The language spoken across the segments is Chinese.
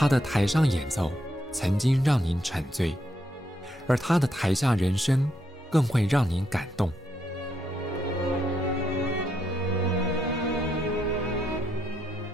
他的台上演奏曾经让您沉醉，而他的台下人生更会让您感动。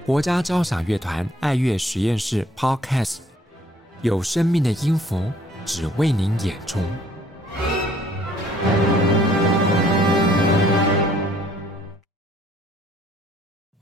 国家交响乐团爱乐实验室 Podcast，有生命的音符，只为您演出。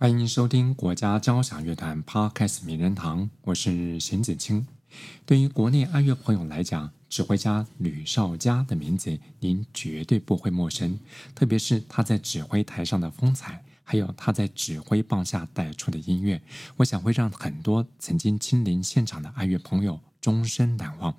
欢迎收听国家交响乐团 Podcast 名人堂，我是邢子清。对于国内爱乐朋友来讲，指挥家吕绍嘉的名字您绝对不会陌生，特别是他在指挥台上的风采，还有他在指挥棒下带出的音乐，我想会让很多曾经亲临现场的爱乐朋友终身难忘。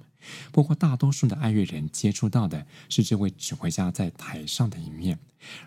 不过，大多数的爱乐人接触到的是这位指挥家在台上的一面。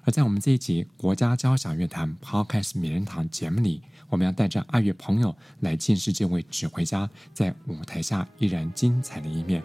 而在我们这一集国家交响乐团 Podcast 名人堂节目里，我们要带着爱乐朋友来见识这位指挥家在舞台下依然精彩的一面。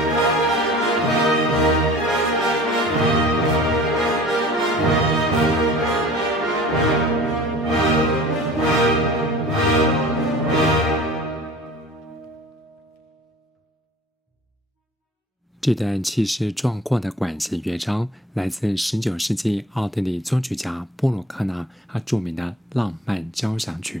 这段气势壮阔的管弦乐章来自十九世纪奥地利作曲家布鲁克纳他著名的《浪漫交响曲》，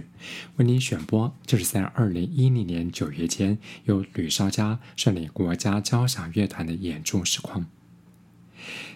为您选播就是在二零一零年九月间由吕绍嘉率领国家交响乐团的演出实况。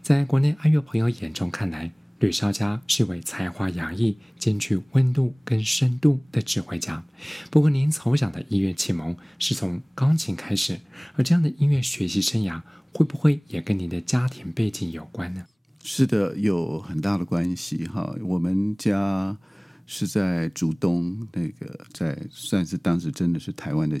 在国内爱乐朋友眼中看来，吕绍嘉是位才华洋溢、兼具温度跟深度的指挥家。不过，您从小的音乐启蒙是从钢琴开始，而这样的音乐学习生涯会不会也跟您的家庭背景有关呢？是的，有很大的关系哈。我们家是在竹东，那个在算是当时真的是台湾的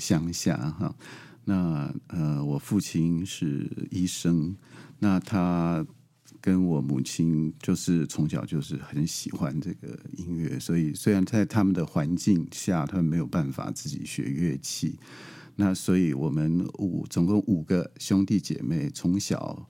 乡下哈。那呃，我父亲是医生，那他。跟我母亲就是从小就是很喜欢这个音乐，所以虽然在他们的环境下，他们没有办法自己学乐器，那所以我们五总共五个兄弟姐妹，从小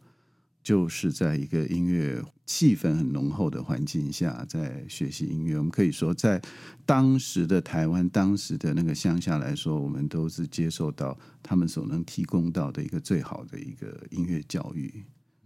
就是在一个音乐气氛很浓厚的环境下在学习音乐。我们可以说，在当时的台湾，当时的那个乡下来说，我们都是接受到他们所能提供到的一个最好的一个音乐教育。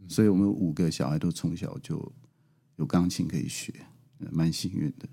所以我们五个小孩都从小就有钢琴可以学，蛮幸运的。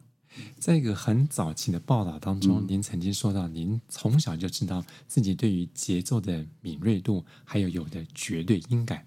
在一个很早期的报道当中，嗯、您曾经说到，您从小就知道自己对于节奏的敏锐度，还有有的绝对音感。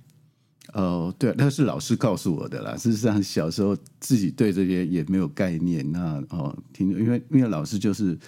哦，对，那是老师告诉我的啦。事实上，小时候自己对这些也没有概念。那哦，听，因为因为老师就是。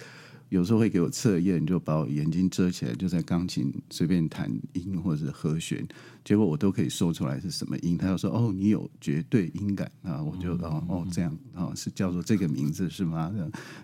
有时候会给我测验，就把我眼睛遮起来，就在钢琴随便弹音或者是和弦，结果我都可以说出来是什么音。他就说：“哦，你有绝对音感啊！”我就哦哦这样哦，是叫做这个名字是吗？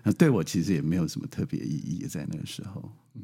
那对我其实也没有什么特别意义在那个时候。嗯，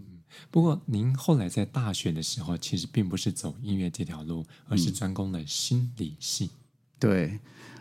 不过您后来在大学的时候，其实并不是走音乐这条路，而是专攻了心理系。嗯、对，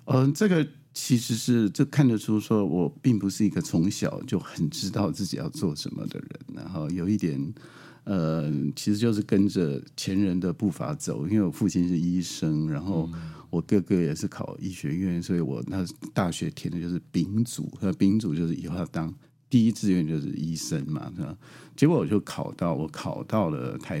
嗯、呃，这个。其实是这看得出，说我并不是一个从小就很知道自己要做什么的人，然后有一点，呃，其实就是跟着前人的步伐走。因为我父亲是医生，然后我哥哥也是考医学院，所以我那大学填的就是丙组，和丙组就是以后要当第一志愿就是医生嘛，是吧？结果我就考到，我考到了台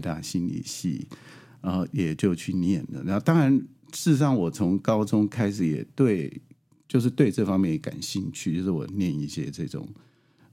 大心理系，然后也就去念了。然后当然，事实上我从高中开始也对。就是对这方面也感兴趣，就是我念一些这种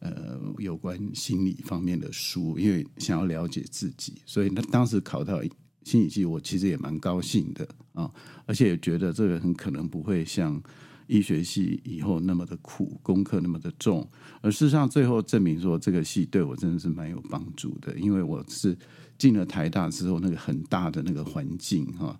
呃有关心理方面的书，因为想要了解自己，所以那当时考到心理系，我其实也蛮高兴的啊，而且也觉得这个很可能不会像医学系以后那么的苦，功课那么的重，而事实上最后证明说这个系对我真的是蛮有帮助的，因为我是进了台大之后，那个很大的那个环境哈。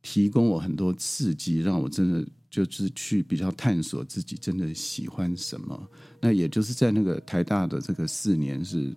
提供我很多刺激，让我真的就是去比较探索自己真的喜欢什么。那也就是在那个台大的这个四年是。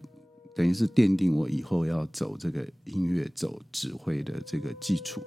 等于是奠定我以后要走这个音乐、走指挥的这个基础。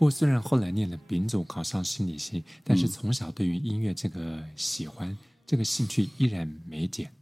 不过，虽然后来念了丙组，考上心理系，但是从小对于音乐这个喜欢、嗯、这个兴趣依然没减。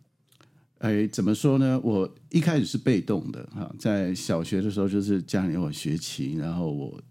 哎，怎么说呢？我一开始是被动的哈，在小学的时候，就是家里让我学琴，然后我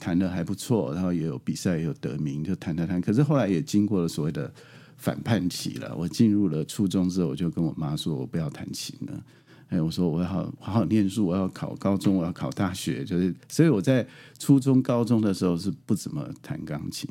弹得还不错，然后也有比赛，也有得名，就弹弹弹。可是后来也经过了所谓的反叛期了。我进入了初中之后，我就跟我妈说，我不要弹琴了。哎，我说我要好好念书，我要考高中，我要考大学，就是所以我在初中、高中的时候是不怎么弹钢琴，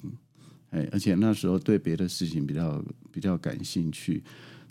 哎，而且那时候对别的事情比较比较感兴趣。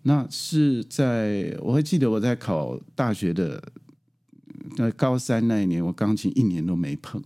那是在我会记得我在考大学的在高三那一年，我钢琴一年都没碰，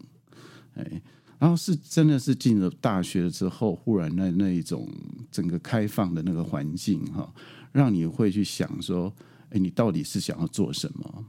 哎，然后是真的是进了大学之后，忽然那那一种整个开放的那个环境哈，让你会去想说。哎，你到底是想要做什么？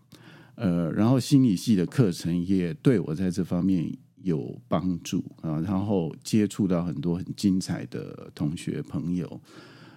呃，然后心理系的课程也对我在这方面有帮助啊，然后接触到很多很精彩的同学朋友，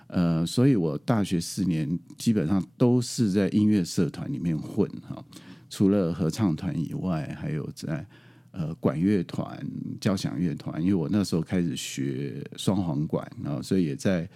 呃，所以我大学四年基本上都是在音乐社团里面混哈，除了合唱团以外，还有在呃管乐团、交响乐团，因为我那时候开始学双簧管啊，所以也在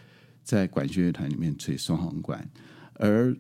在管弦乐团里面吹双簧管。而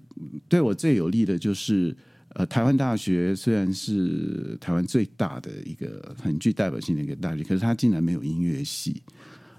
对我最有利的就是，呃，台湾大学虽然是台湾最大的一个很具代表性的一个大学，可是它竟然没有音乐系，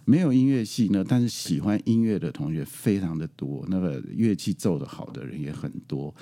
没有音乐系呢。但是喜欢音乐的同学非常的多，那个乐器奏得好的人也很多。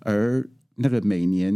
而那个每年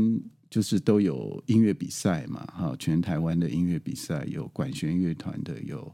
就是都有音乐比赛嘛，哈，全台湾的音乐比赛有管弦乐团的，有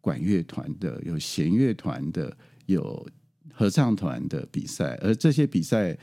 管乐团的，有弦乐团的，有。合唱团的比赛，而这些比赛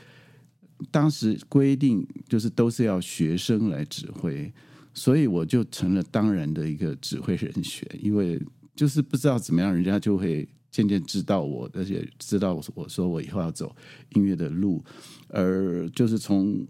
当时规定就是都是要学生来指挥，所以我就成了当然的一个指挥人选。因为就是不知道怎么样，人家就会渐渐知道我，而且知道我说我以后要走音乐的路。而就是从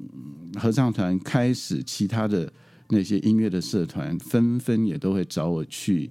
合唱团开始，其他的那些音乐的社团纷纷也都会找我去。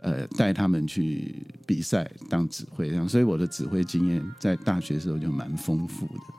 呃，带他们去比赛当指挥，这样，所以我的指挥经验在大学时候就蛮丰富的。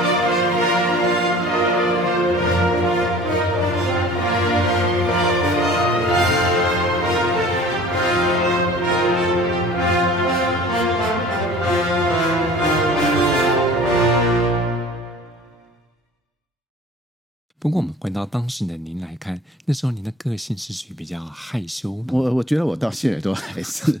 不过我们回到当时的您来看，那时候您的个性是属于比较害羞。我我觉得我到现在都还是。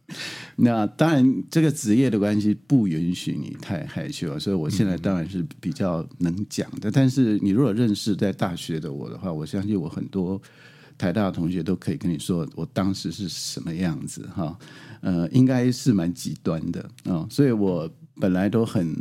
那当然，这个职业的关系不允许你太害羞，所以我现在当然是比较能讲的。但是你如果认识在大学的我的话，我相信我很多台大的同学都可以跟你说，我当时是什么样子哈。呃，应该是蛮极端的啊、所以我本来都很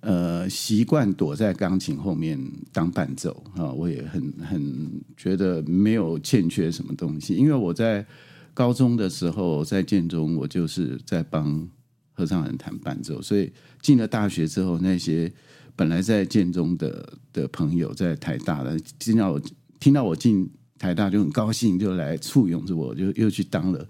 呃习惯躲在钢琴后面当伴奏啊、我也很很觉得没有欠缺什么东西，因为我在。高中的时候在建中，我就是在帮合唱团弹伴奏，所以进了大学之后，那些本来在建中的的朋友，在台大的听到我听到我进台大就很高兴，就来簇拥着我，就又去当了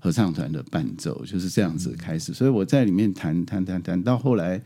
合唱团的伴奏，就是这样子开始。所以我在里面弹弹弹弹，到后来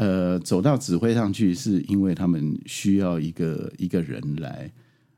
呃走到指挥上去，是因为他们需要一个一个人来。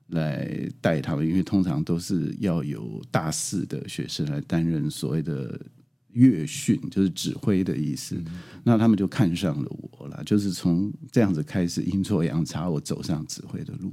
来带他们，因为通常都是要有大四的学生来担任所谓的乐训，就是指挥的意思。嗯、那他们就看上了我了，就是从这样子开始阴错阳差，我走上指挥的路。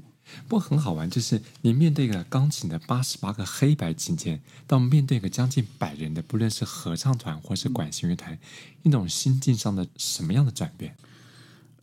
不过很好玩，就是你面对一个钢琴的八十八个黑白琴键，到面对一个将近百人的，不论是合唱团或是管弦乐团，一种心境上的什么样的转变？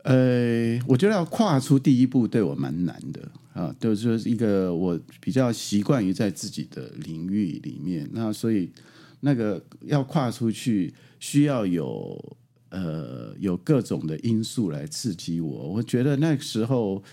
呃，我觉得要跨出第一步对我蛮难的啊，就是一个我比较习惯于在自己的领域里面，那所以那个要跨出去，需要有呃有各种的因素来刺激我。我觉得那个时候，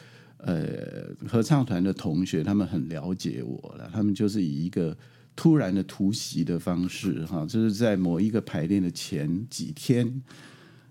呃，合唱团的同学他们很了解我了，他们就是以一个突然的突袭的方式，哈，就是在某一个排练的前几天。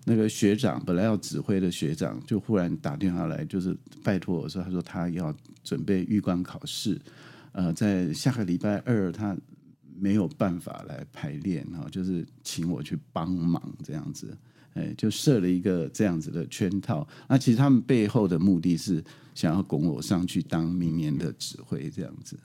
那个学长本来要指挥的学长，就忽然打电话来，就是拜托我说，他说他要准备预官考试，呃，在下个礼拜二他没有办法来排练哈，就是请我去帮忙这样子，哎，就设了一个这样子的圈套。那其实他们背后的目的是想要拱我上去当明年的指挥这样子。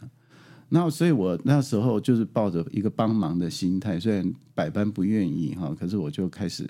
那所以我那时候就是抱着一个帮忙的心态，虽然百般不愿意哈，可是我就开始。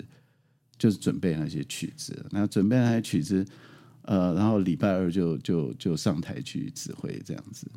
就是准备那些曲子，那准备那些曲子，呃，然后礼拜二就就就上台去指挥这样子。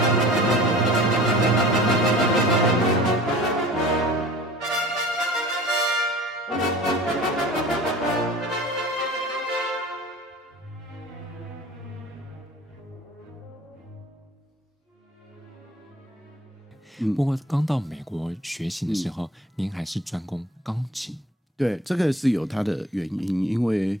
刚到美国学习的时候，嗯、您还是专攻钢琴。对，这个是有它的原因，因为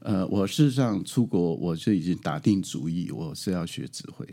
呃，我事实上出国我就已经打定主意，我是要学指挥。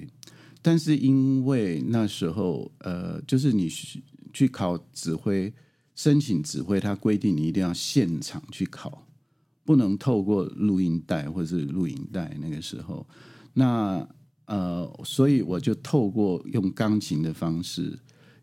但是因为那时候呃，就是你去考指挥，申请指挥，它规定你一定要现场去考，不能透过录音带或者是录影带。那个时候，那呃，所以我就透过用钢琴的方式，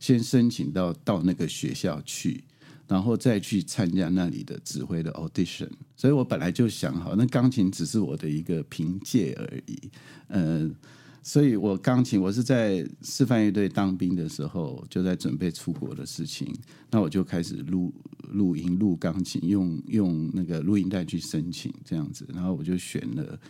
先申请到到那个学校去。然后再去参加那里的指挥的 audition，所以我本来就想好，那钢琴只是我的一个凭借而已。嗯、呃，所以我钢琴我是在示范乐队当兵的时候就在准备出国的事情，那我就开始录录音录钢琴，用用那个录音带去申请这样子，然后我就选了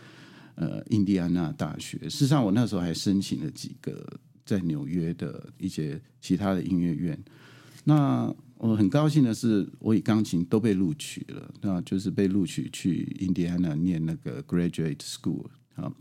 呃印第安纳大学。事实上，我那时候还申请了几个在纽约的一些其他的音乐院。那我很高兴的是，我以钢琴都被录取了，那就是被录取去印第安纳念那个 graduate school 啊。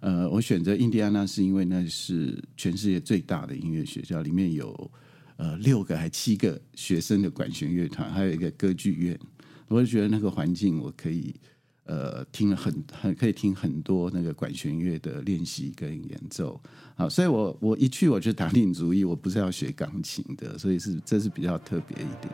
呃，我选择印第安纳是因为那是全世界最大的音乐学校，里面有呃六个还七个学生的管弦乐团，还有一个歌剧院。我就觉得那个环境我可以。呃，听了很很可以听很多那个管弦乐的练习跟演奏，好，所以我我一去我就打定主意，我不是要学钢琴的，所以是这是比较特别一点。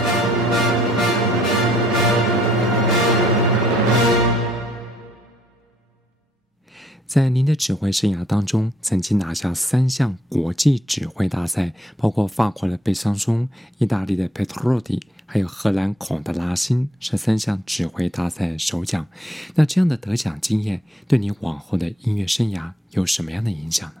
在您的指挥生涯当中，曾经拿下三项国际指挥大赛，包括法国的贝桑松、意大利的佩特罗蒂，还有荷兰孔德拉辛十三项指挥大赛首奖。那这样的得奖经验，对你往后的音乐生涯有什么样的影响呢？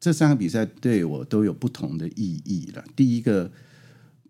这三个比赛对我都有不同的意义了。第一个，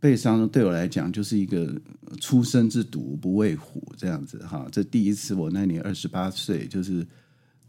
贝桑对我来讲就是一个初生之犊不畏虎这样子哈。这第一次我那年二十八岁，就是。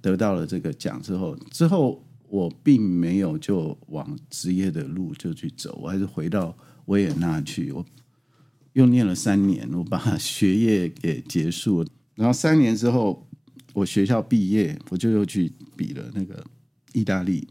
得到了这个奖之后，之后我并没有就往职业的路就去走，我还是回到维也纳去。我又念了三年，我把学业给结束。然后三年之后，我学校毕业，我就又去比了那个意大利。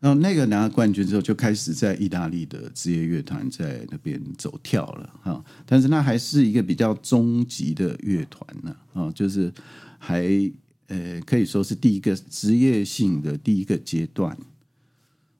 然后那个拿了冠军之后，就开始在意大利的职业乐团在那边走跳了哈。但是那还是一个比较中级的乐团呢啊，就是还。呃，可以说是第一个职业性的第一个阶段。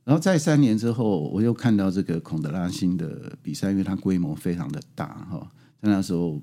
然后在三年之后，我又看到这个孔德拉辛的比赛，因为它规模非常的大哈。在那时候，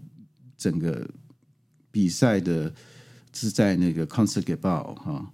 整个比赛的是在那个 Concertgebouw 哈，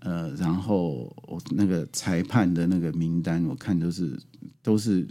呃，然后我那个裁判的那个名单，我看都是都是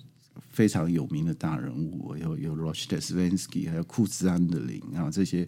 非常有名的大人物，有有 Rochester Svensky，还有库兹安德林啊这些。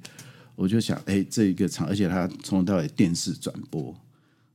我就想，哎，这一个场，而且他从头到尾电视转播，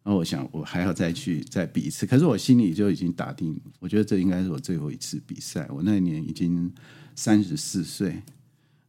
然后我想，我还要再去再比一次。可是我心里就已经打定，我觉得这应该是我最后一次比赛。我那一年已经三十四岁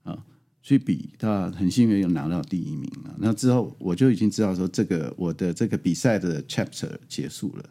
啊，去比，他很幸运又拿到第一名了。那之后我就已经知道说，这个我的这个比赛的 chapter 结束了。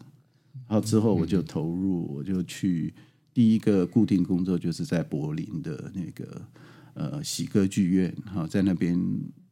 然后之后我就投入，我就去第一个固定工作，就是在柏林的那个。呃，喜歌剧院哈，在那边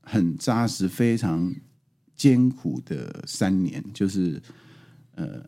很扎实、非常艰苦的三年，就是呃，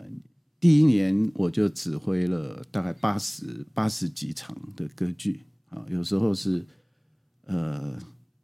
第一年我就指挥了大概八十八十几场的歌剧啊，有时候是呃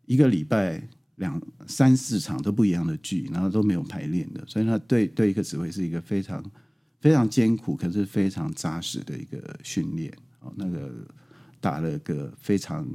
一个礼拜两三四场都不一样的剧，然后都没有排练的，所以他对对一个指挥是一个非常非常艰苦，可是非常扎实的一个训练哦，那个打了个非常。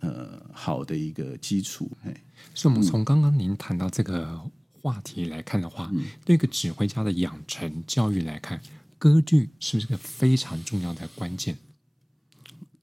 呃，好的一个基础。哎，所以我们从刚刚您谈到这个话题来看的话，嗯、对一个指挥家的养成教育来看，歌剧是不是个非常重要的关键？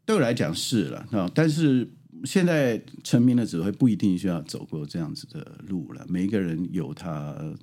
对我来讲是了啊，但是现在成名的指挥不一定需要走过这样子的路了。每一个人有他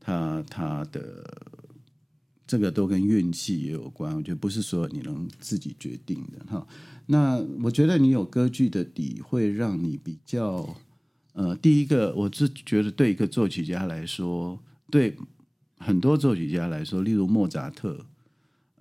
他他的这个都跟运气也有关，我觉得不是说你能自己决定的哈。那我觉得你有歌剧的底，会让你比较，呃，第一个，我是觉得对一个作曲家来说，对很多作曲家来说，例如莫扎特，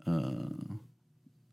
呃，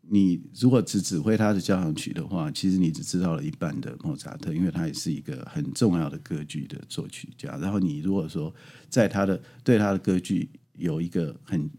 你如果只指挥他的交响曲的话，其实你只知道了一半的莫扎特，因为他也是一个很重要的歌剧的作曲家。然后你如果说在他的对他的歌剧有一个很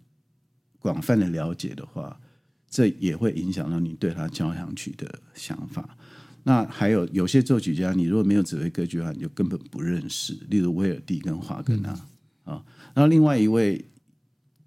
广泛的了解的话，这也会影响到你对他交响曲的想法。那还有有些作曲家，你如果没有指挥歌剧的话，你就根本不认识。例如威尔第跟华格纳啊、嗯。然后另外一位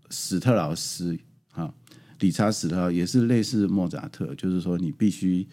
史特劳斯啊，理查史特劳也是类似莫扎特，就是说你必须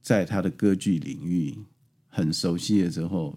在他的歌剧领域很熟悉了之后，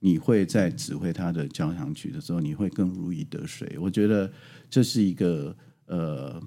你会在指挥他的交响曲的时候，你会更如鱼得水。我觉得这是一个呃。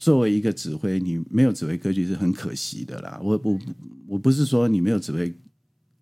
作为一个指挥，你没有指挥歌剧是很可惜的啦。我我我不是说你没有指挥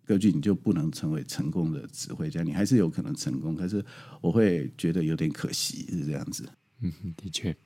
歌剧，你就不能成为成功的指挥家，你还是有可能成功。可是我会觉得有点可惜，是这样子。嗯，的确，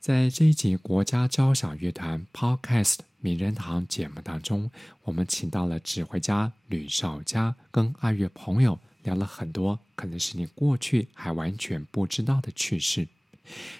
在这一集国家交响乐团 Podcast 名人堂节目当中，我们请到了指挥家吕绍佳，跟爱乐朋友聊了很多，可能是你过去还完全不知道的趣事。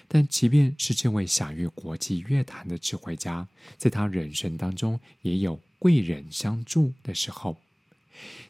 但即便是这位享誉国际乐坛的指挥家，在他人生当中也有贵人相助的时候。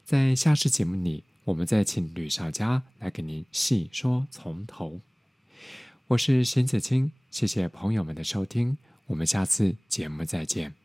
在下次节目里，我们再请吕少佳来给您细说从头。我是沈子清，谢谢朋友们的收听，我们下次节目再见。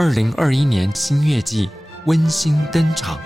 二零二一年新月季温馨登场，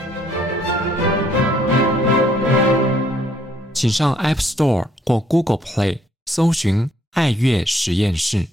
请上 App Store 或 Google Play 搜寻爱乐实验室。